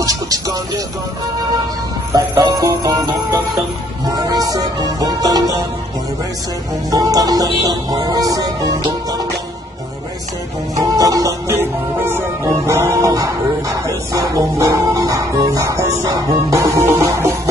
What you, what you gonna do? Bataco, boom, boom, tam, tam. Murray said, boom, boom, tam, tam. Murray said, boom, boom, tam, tam, tam. Murray said, boom, boom, tam, boom, boom, boom, boom. Boom, boom. Boom, boom, boom, boom, boom.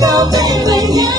go back when you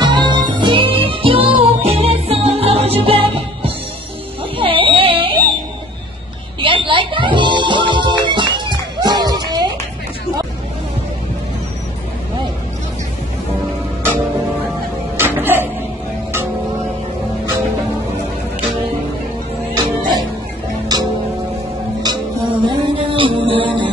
I see you and I want you back. Okay. You guys like that?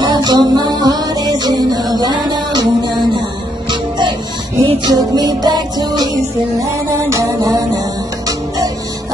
Half of my heart is in Havana he took me back to East Atlanta, na na na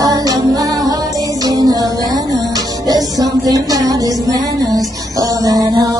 All of my heart is in Havana. There's something about his manners, Havana.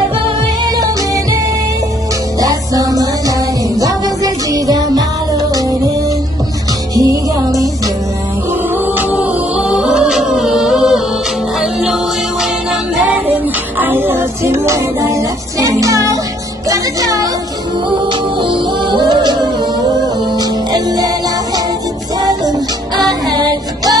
Oh.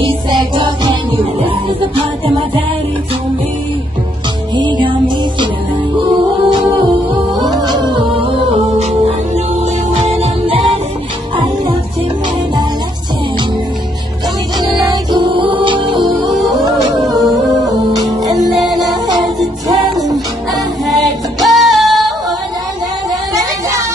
He said, girl, can you? This is the part that my daddy told me.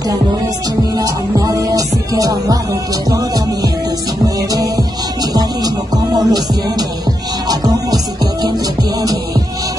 música no es comida a nadie, así que amarre que toda mi gente se mueve. Mira el ritmo como los tiene, hago música que entretiene.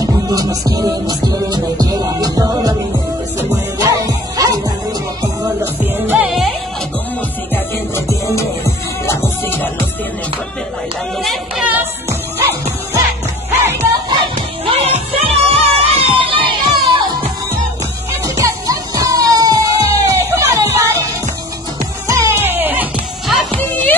El mundo nos quiere, nos quiere.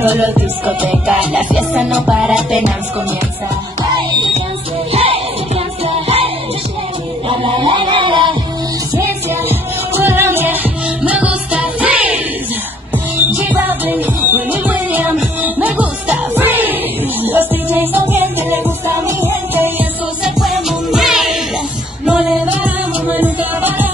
no lo discoteca. La fiesta no para, tenemos comienza.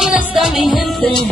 gonna stop me limping.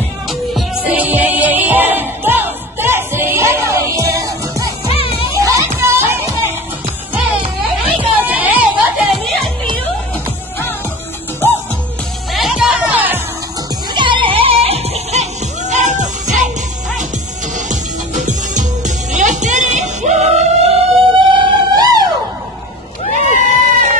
Say yeah. Go, say yeah, yeah, yeah.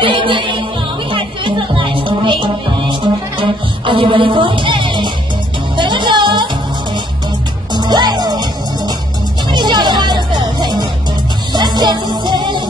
Thank you. Are you ready for it?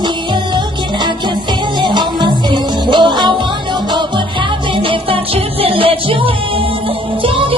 You're looking. I can feel it on my skin. Oh, I wonder what would happen if I tripped and let you in. Yeah.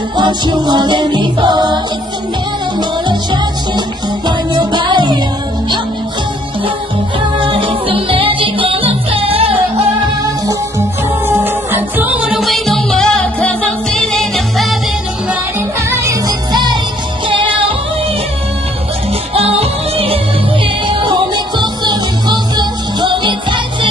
What you wanted me for?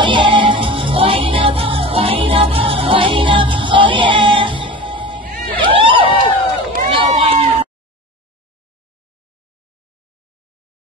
Oh, yeah.